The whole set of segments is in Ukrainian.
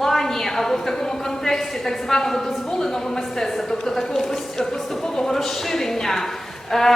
плані або в такому контексті так званого дозволеного мистецтва, тобто такого поступового розширення е,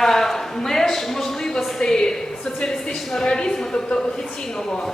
меж можливостей соціалістичного реалізму, тобто офіційного,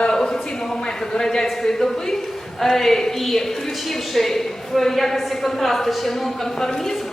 е, офіційного методу радянської доби, е, і включивши в якості контрасту ще нонконформізм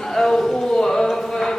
у,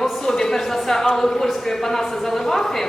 в, особі, перш за все, Алли Польської Панаса Заливахи,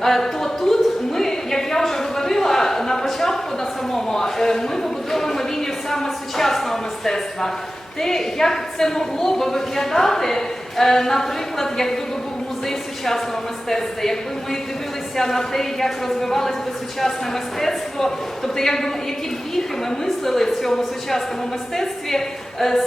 то тут ми, як я вже говорила на початку на самому, е, ми побудовуємо лінію саме сучасного мистецтва. Те, як це могло би виглядати, е, наприклад, якби би був музей сучасного мистецтва, якби ми дивилися на те, як розвивалось би сучасне мистецтво, тобто якби які б віхи ми мислили в цьому сучасному мистецтві е,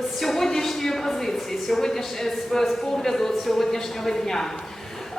з, сьогоднішньої позиції, сьогодніш, з погляду сьогоднішнього дня.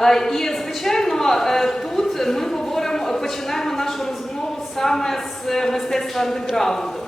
Е, І звичайно, е, тут ми говоримо, починаємо нашу розмову саме з мистецтва андеграунду,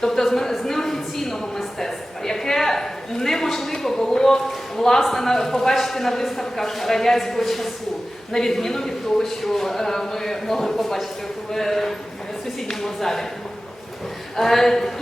тобто з неофіційного мистецтва, яке неможливо було власне побачити на виставках радянського часу, на відміну від того, що е, ми могли побачити в сусідньому залі.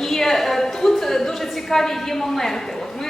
І тут дуже цікаві є моменти. От ми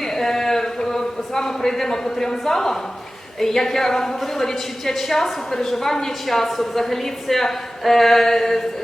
з вами пройдемо по трьом залам. Як я вам говорила, відчуття часу, переживання часу, взагалі це е,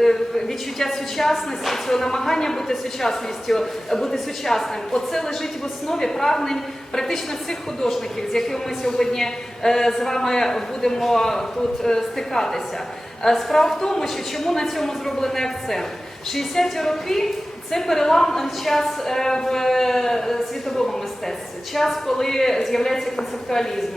е, відчуття сучасності, цього намагання бути сучасністю, е, бути сучасним. Оце лежить в основі прагнень практично всіх художників, з якими ми сьогодні е, з вами будемо тут е, стикатися. Е, Справа в тому, що чому на цьому зроблений акцент? 60-ті роки це переламний час е, в е, світовому мистецтві, час, коли з'являється концептуалізм,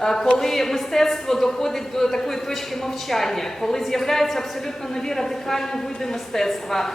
е, коли мистецтво доходить до такої точки мовчання, коли з'являються абсолютно нові радикальні види мистецтва,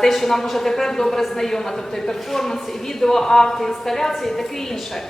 те, що нам уже тепер добре знайомо, тобто і перформанс, і відео, арт, і інсталяції, і таке інше.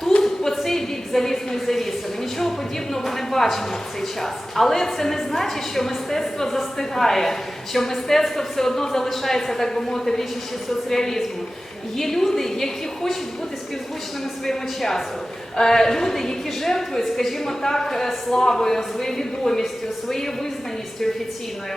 Тут по цей бік залізної завіси ми нічого подібного не бачимо в цей час. Але це не значить, що мистецтво застигає, що мистецтво все одно залишається, так би мовити, в річищі соцреалізму. Є люди, які хочуть бути співзвучними своєму часу. Е, Люди, які жертвують, скажімо так, е, славою, своєю відомістю, своєю визнаністю офіційною.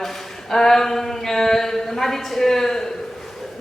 Ем, е, Навіть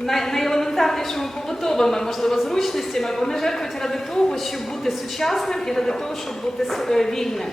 най- найелементарнішими побутовими, можливо, зручностями, вони жертвують ради того, щоб бути сучасним і ради того, щоб бути е, вільним.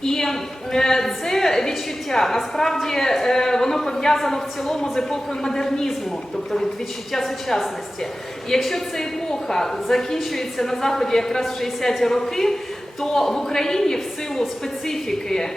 І е, це відчуття насправді е, воно пов'язано в цілому з епохою модернізму, тобто від відчуття сучасності. І якщо ця епоха закінчується на заході якраз в 60-ті роки, то в Україні в силу специфіки,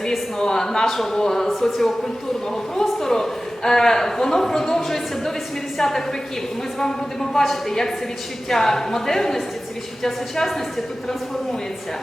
звісно, нашого соціокультурного простору, воно 70-х років. Ми з вами будемо бачити, як це відчуття модерності, це відчуття сучасності тут трансформується.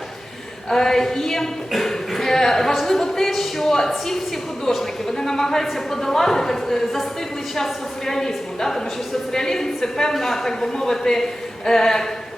Е, і е, важливо те, що ці всі художники вони намагаються подолати е, застиглий час соцреалізму, да? тому що соціалізм це певна, так би мовити,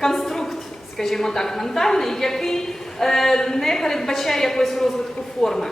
конструкт, скажімо так, ментальний, який не передбачає якогось розвитку форми.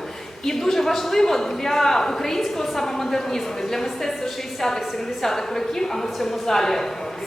І дуже важливо для українського самомодернізму, для мистецтва 60-х, 70-х років, а ми в цьому залі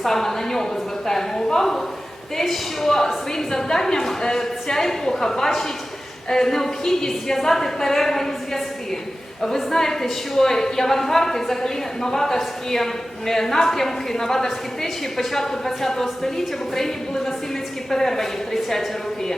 саме на нього звертаємо увагу те, що своїм завданням е, ця епоха бачить е, необхідність зв'язати перервані зв'язки. Ви знаєте, що авангард, і взагалі новаторські е, напрямки, новаторські течії початку ХХ століття в Україні були насильницькі перервані в 30-ті роки.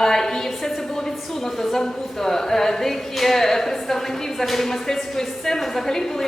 Е, І все це було відсунуто, забуто. Е, Деякі представники взагалі мистецької сцени взагалі були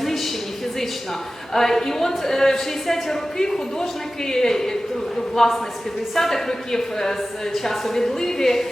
знищені фізично. І от в 60-ті роки художники, власне, з 50-х років, е, з часу відливі, е,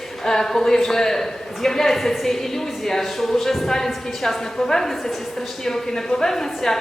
коли вже з'являється ця ілюзія, що вже сталінський час не повернеться, ці страшні роки не повернуться.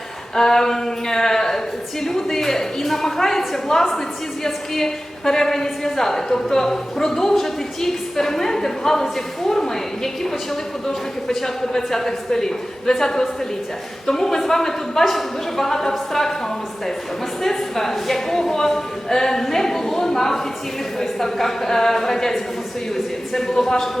ем, е, Ці люди і намагаються власне ці зв'язки перервані зв'язати, тобто продовжити ті експерименти в галузі форми, які почали художники початку 20-х століття, 20-го століття. Тому ми з вами тут бачимо дуже багато абстрактного мистецтва, мистецтва, якого е, не було на офіційних виставках е, в радянському союзі. Це було важко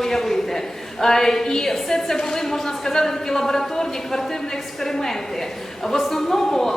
уявити. Е, І все це були, можна сказати, такі лабораторні квартирні експерименти. В основному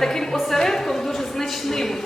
таким осередком дуже значним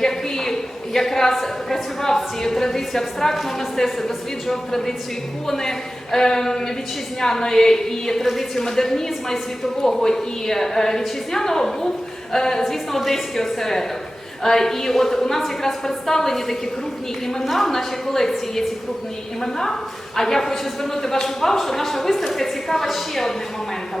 який якраз працював в цій традиції абстрактного мистецтва, досліджував традицію ікони ем, вітчизняної і традицію модернізму, і світового і е, вітчизняного, був, е, звісно, одеський осередок. Е, І от у нас якраз представлені такі крупні імена. В нашій колекції є ці крупні імена. А я хочу звернути вашу увагу, що наша виставка цікава ще одним моментом.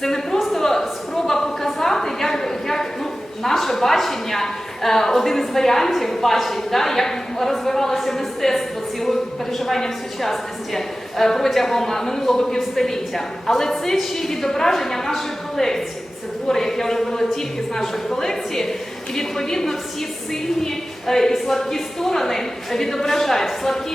Це не просто спроба показати, як, як ну, наше бачення, е, один із варіантів бачить, да, як розвивалося мистецтво з його в сучасності е, протягом минулого півстоліття. Але це ще й відображення нашої колекції. Це твори, як я вже говорила, тільки з нашої колекції, і відповідно всі сильні е, і слабкі сторони відображають. Слабкі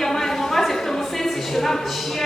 я маю на увазі в тому сенсі, що нам ще,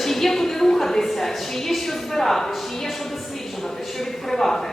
ще є куди рухатися, ще є що збирати, ще є що досліджувати, що відкривати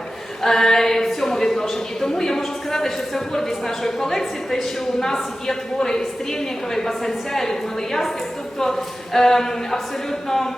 в цьому відношенні. Тому я можу сказати, що це гордість нашої колекції, те, що у нас є твори і Стрільнікової, і Басанця, і Людмили Ясних, тобто ем, абсолютно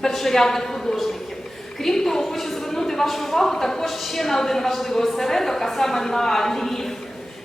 першорядних художників. Крім того, хочу звернути вашу увагу також ще на один важливий осередок, а саме на Львів,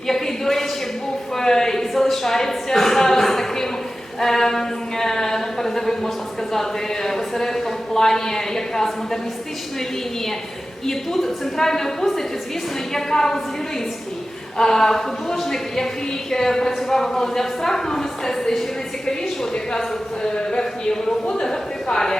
який, до речі, був е, і залишається зараз таким ем, е, ну, передовим, можна сказати, осередком плані якраз модерністичної лінії. І тут центральною постаттю, звісно, є Карл Звіринський. е, Художник, який е, працював у галузі абстрактного мистецтва, і що найцікавіше, от якраз от е, верхня його робота вертикалі,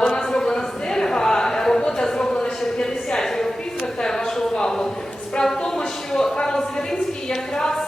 вона зроблена з дерева, робота зроблена ще в 50-ті роки, звертаю вашу увагу. Справа в тому, що Карл Звіринський якраз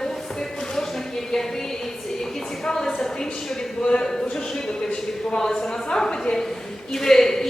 був з тих художників, які, які цікавилися тим, що відбу- дуже живо відбувалося на Заході. І,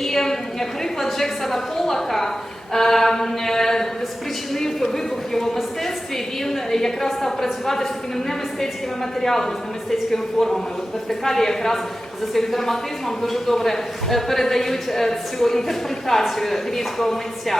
і м, приклад Джексона Полака ем, е, спричинив вибух його мистецтві. Він якраз став працювати з такими немистецькими матеріалами, з немистецькими формами. От вертикалі якраз за своїм драматизмом дуже добре е, передають е, цю інтерпретацію львівського митця.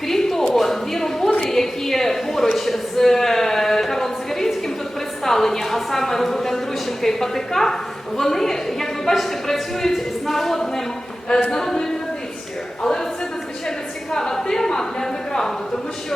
Крім того, дві роботи, які поруч з е, Карлом Звіринським тут представлені, а саме роботи Андрущенка і Патика, вони, як ви бачите, працюють з народним е, з народною традицією. Але це надзвичайно цікава тема для андеграунду, тому що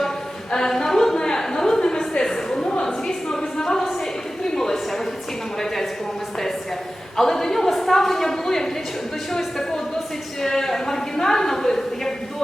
е, народне, народне мистецтво, воно, звісно, визнавалося і підтримувалося в офіційному радянському мистецтві. Але до нього ставлення було як для до чогось такого досить е, маргінального, як до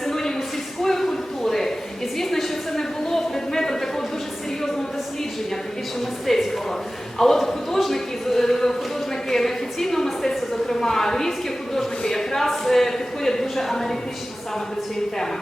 синоніму сільської культури. І звісно, що це не було предметом такого дуже серйозного дослідження, тим більше мистецького. А от художники, з- е, художники неофіційного мистецтва, зокрема львівські художники, якраз е, підходять дуже аналітично саме до цієї теми.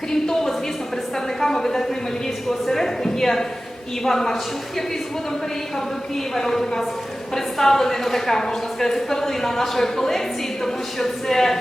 Крім того, звісно, представниками видатними львівського осередку є і Іван Марчук, який згодом переїхав до Києва. От у нас представлений ну, така, можна сказати, перлина нашої колекції, тому що це е,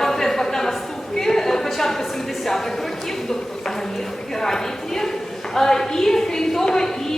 портрет Богдана Ступки е, початку 70-х років, тобто взагалі ранній твір. Е, і крім того, і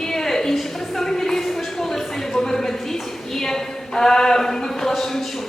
інші представники львівської школи це Любомир Медвідь і е, Микола Шемчук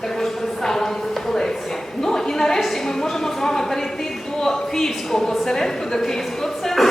також представлені тут колекції. Ну і нарешті ми можемо з вами перейти до київського осередку, до київського центру.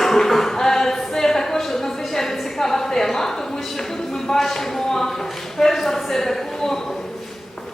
Е, Це також надзвичайно цікава тема, тому що тут ми бачимо перш за все таку,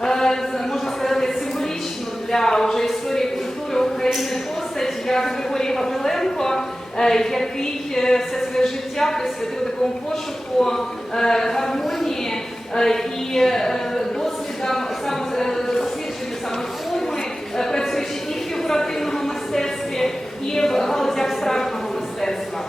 е, можна сказати, символічну для вже історії культури України постать, як Григорій Гавриленко, е, який е, все своє життя присвятив такому пошуку е, гармонії е, і е, дослідам саме е, форми, е, працюючи і в фігуративному мистецтві, і в галузі абстрактного мистецтва.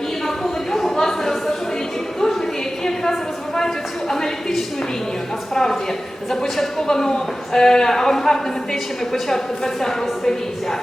І навколо нього власне розташовані ті художники, які якраз розвивають оцю аналітичну лінію, насправді започатковану е, авангардними течіями початку ХХ століття.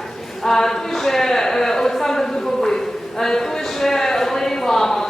Той же е, Олександр Дубовик, е, той же Лама,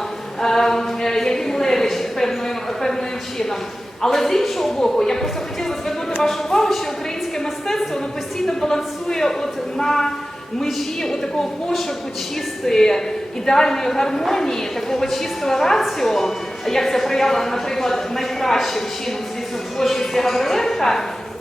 е, Яким Левич певною, певним чином. Але з іншого боку, я просто хотіла звернути вашу увагу, що українське мистецтво воно постійно балансує от на межі у такого пошуку чистої ідеальної гармонії, такого чистого раціо, як це проявлено, наприклад, найкращим чином, звісно, в творчості Гавриленка,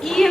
і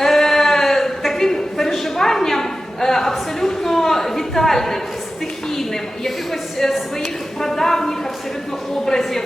е, таким переживанням е, абсолютно вітальним, стихійним, якихось е, своїх прадавніх абсолютно образів,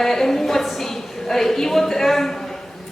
емоцій. Е, і от е,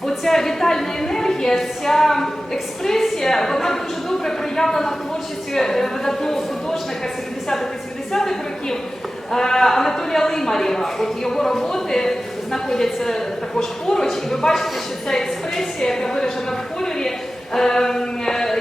оця вітальна енергія. ця експресія, вона дуже добре проявлена в творчості е, видатного художника 70-х-80-х років е, Анатолія Лимарєва. От його роботи знаходяться також поруч, і ви бачите, що ця експресія, яка виражена в кольорі, е,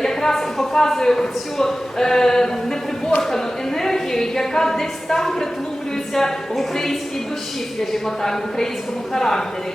якраз показує цю неприборкану енергію, яка десь там притлумлюється в українській душі, скажімо так, в українському характері.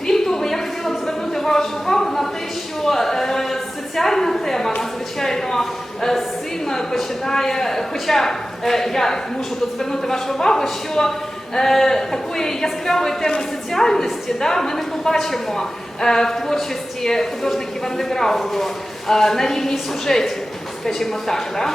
Крім того, я хотіла б звернути вашу увагу на те, що е, соціальна тема надзвичайно е, сильно починає, хоча е, я мушу тут звернути вашу увагу, що е, такої яскравої теми соціальності да, ми не побачимо е, в творчості художників андеграунду е, на рівні сюжетів, скажімо так. Да?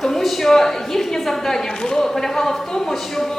Тому що їхнє завдання було полягало в тому, щоб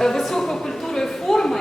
е, високою культурою форми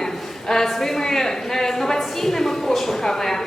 е, своїми е, новаційними пошуками,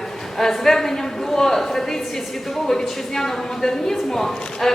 зверненням до традиції світового вітчизняного модернізму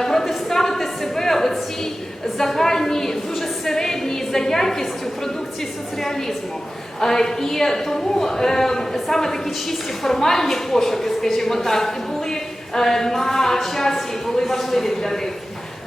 протиставити себе оцій загальній, дуже середній за якістю продукції соцреалізму. І тому саме такі чисті формальні пошуки, скажімо так, і були на часі, і були важливі для них.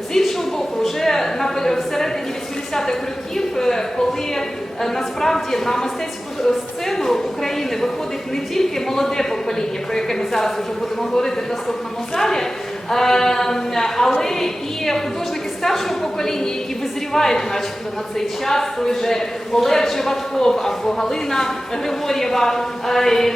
З іншого боку, вже на всередині 80-х років, е, коли е, насправді на мистецьку сцену України виходить не тільки молоде покоління, про яке ми зараз вже будемо говорити в наступному залі, е, але і художники старшого покоління, які визрівають, начебто, на цей час, той же Олег Живатков або Галина Григор'єва, е,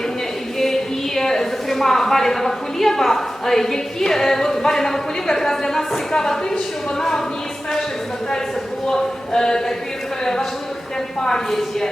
зокрема, Валіна Вакулєва, е, які е, от Валіна Вакулєва якраз для нас цікава тим, що вона однією з перших звертається до е, таких важливих тем пам'яті,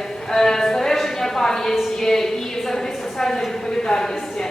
збереження пам'яті і взагалі соціальної відповідальності,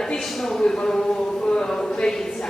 етичного вибору українця.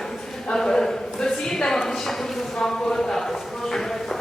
До цієї теми ми ще будемо з вами повертатись. Прошу.